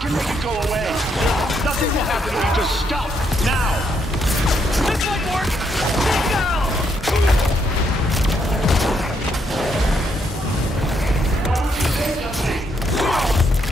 can make it go away. Nothing will happen when you just stop now. This might work! Bingo!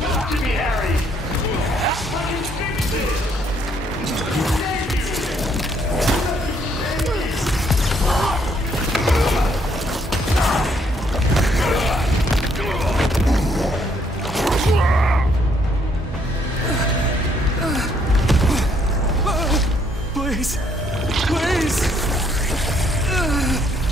Talk to me, Harry. Please!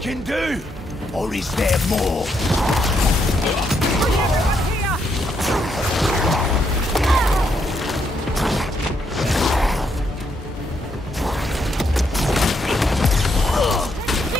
Can do? Or is there more? See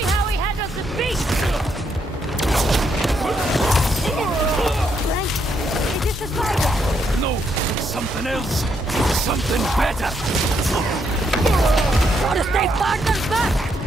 how he handles the beast! Frank, is this the spider? No, something else. Something better. Gotta stay partners back!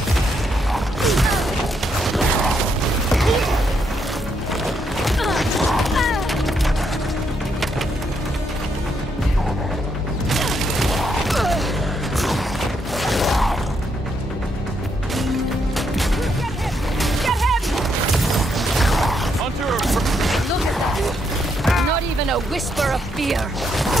Not even a whisper of fear!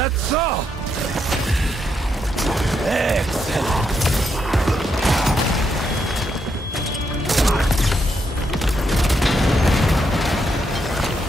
That so? Excellent!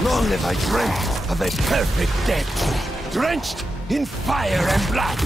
Long have I dreamt of a perfect death, drenched in fire and blood.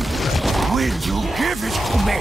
Will you give it to me?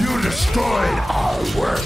You destroyed our work,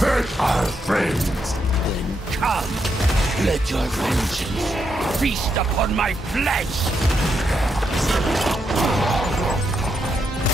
hurt our friends. Then come, Let your vengeance feast upon my flesh!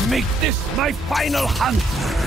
Make this my final hunt,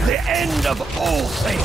the end of all things!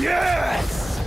yes!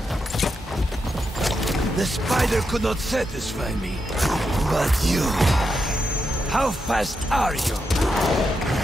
The spider could not satisfy me, but you... How fast are you?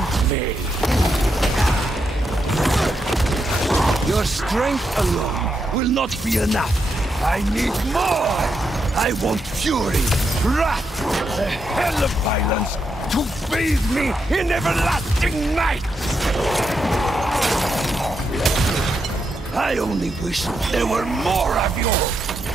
Hunt me! Your strength alone will not be enough. I need more! I want fury, wrath, the hell of violence to bathe me in everlasting night! I only wish there were more of you!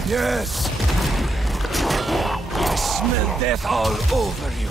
Yes! I smell death all over you!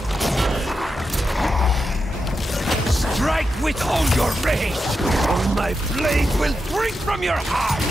Strike with all your rage, or my blade will drink from your heart!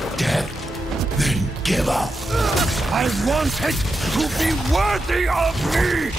Want death? Then give up. I want it to be worthy of me!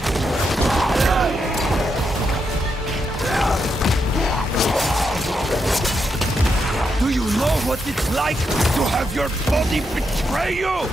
Do you know what it's like to have your body betray you?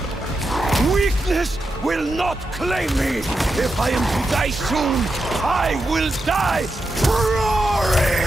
Weakness will not claim me! If I am to die soon, I will die roaring!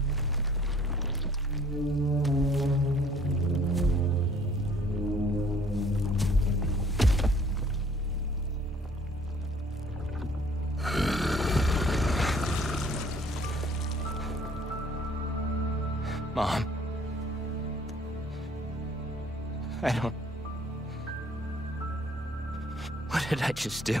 What did I just do?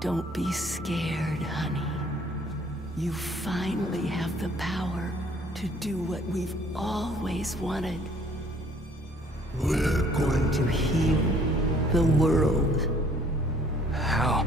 Don't be scared, honey. You finally have the power to do what we've always wanted. We're going To heal the world. How?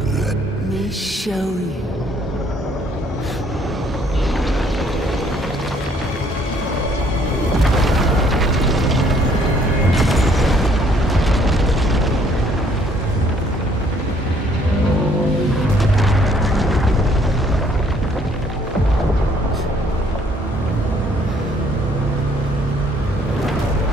Let me show you.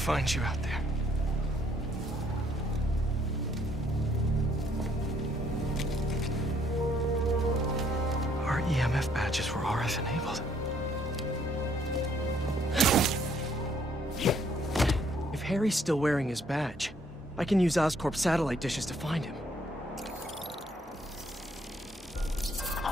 Find you out there. Our EMF badges were RF enabled. If Harry's still wearing his badge, I can use Oscorp satellite dishes to find him.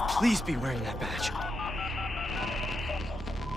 Please be wearing that badge.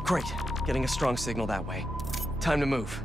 Great. Getting a strong signal that way. Time to move.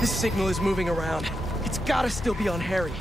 This signal is moving around. It's gotta still be on Harry.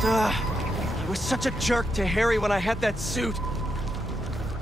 Duh. He was such a jerk to Harry when I had that suit.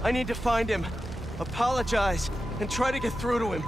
I need to find him, apologize, and try to get through to him.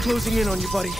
Closing in on you, buddy.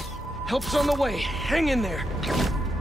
Help's on the way. Hang in there.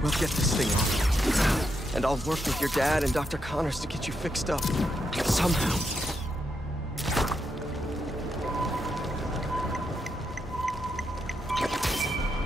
We'll get this thing off. And I'll work with your dad and Dr. Connors to get you fixed up. Somehow.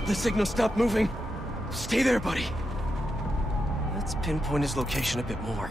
The signal stopped moving. Stay there, buddy. Let's pinpoint his location a bit more.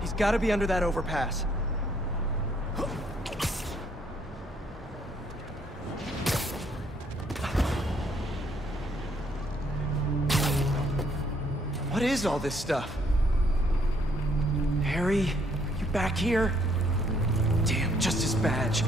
He's gotta be under that overpass. Is all this stuff? Harry, you back here? Damn, just his badge.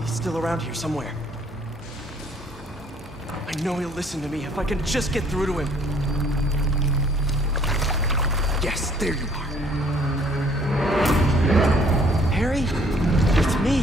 He's still around here somewhere. I know he'll listen to me if I can just get through to him. Yes, there you are. Harry, it's me.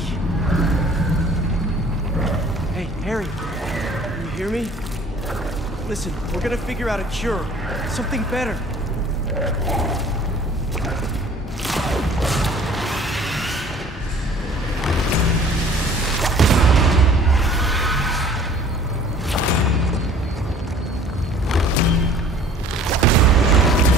Hey, Harry, can you hear me? Listen, we're gonna figure out a cure. Something better.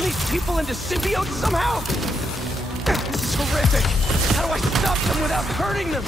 These people into symbiotes somehow? This is horrific. How do I stop them without hurting them?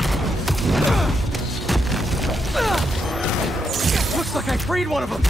Looks like I freed one of them.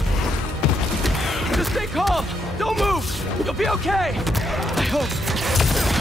Just stay calm. Don't move. You'll be okay. I hope.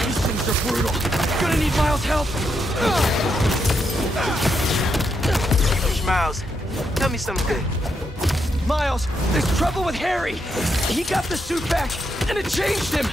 These things are brutal. Gonna need Miles' help. Miles, tell me something. Miles, there's trouble with Harry. He got the suit back, and it changed him.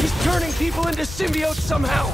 He's turning people into symbiotes somehow.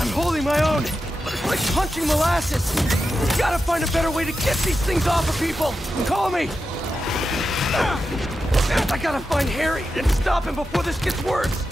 I'm holding my own, but it's like punching molasses. We gotta find a better way to get these things off of people. Call me. I gotta find Harry and stop him before this gets worse.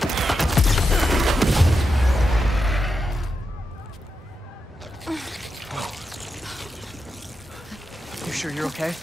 You sure you're okay?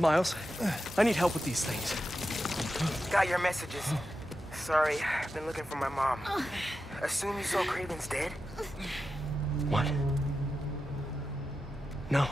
Miles, I need help with these things. Got your messages. Sorry, I've been looking for my mom. Assume you saw Kraven's dead? What? No.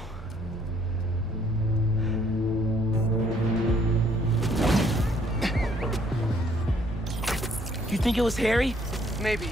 You think it was Harry? Maybe.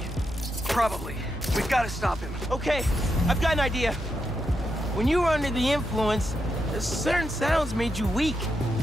Probably. We've got to stop him. Okay, I've got an idea. When you were under the influence, certain sounds made you weak.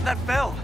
That bell.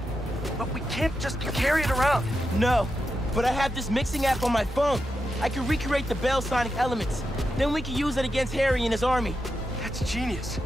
But we can't just carry it around. No, but I have this mixing app on my phone. I can recreate the bell sonic elements. Then we can use it against Harry and his army. That's genius.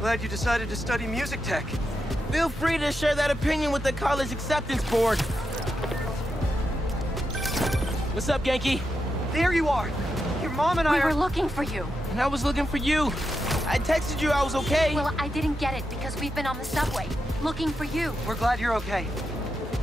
Glad you decided to study music tech. Feel free to share that opinion with the college acceptance board. What's up, Genki? There you are. Your mom and I We are... were looking for you. And I was looking for you. I texted you I was okay. Well, I didn't get it because we've been on the subway, looking for you. We're glad you're okay.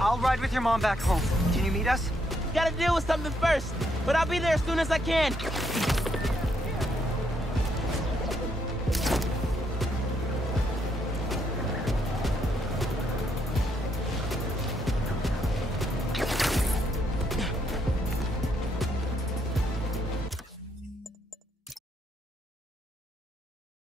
I'll ride with your mom back home. Can you meet us? Gotta deal with something first, but I'll be there as soon as I can.